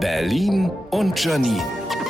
Berlin und Janine.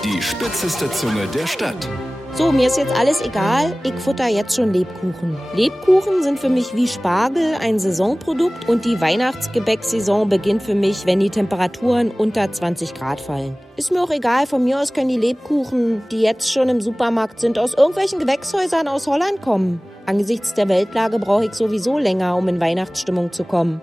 Die spitzeste Zunge der Stadt. So, mir ist jetzt alles egal. Ich futter jetzt schon Lebkuchen. Lebkuchen sind für mich wie Spargel ein Saisonprodukt und die Weihnachtsgebäcksaison beginnt für mich, wenn die Temperaturen unter 20 Grad fallen. Ist mir auch egal, von mir aus können die Lebkuchen, die jetzt schon im Supermarkt sind, aus irgendwelchen Gewächshäusern aus Holland kommen. Angesichts der Weltlage brauche ich sowieso länger, um in Weihnachtsstimmung zu kommen.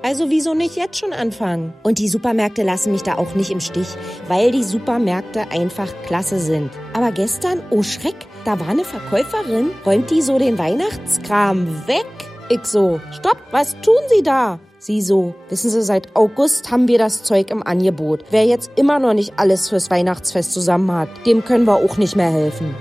Also wieso nicht jetzt schon anfangen? Und die Supermärkte lassen mich da auch nicht im Stich, weil die Supermärkte einfach klasse sind. Aber gestern, oh Schreck, da war eine Verkäuferin, räumt die so den Weihnachtskram weg. Ich so, stopp, was tun Sie da? Sie so, wissen Sie, seit August haben wir das Zeug im Angebot. Wer jetzt immer noch nicht alles fürs Weihnachtsfest zusammen hat, dem können wir auch nicht mehr helfen.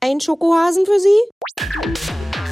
Ein Schokohasen für Sie?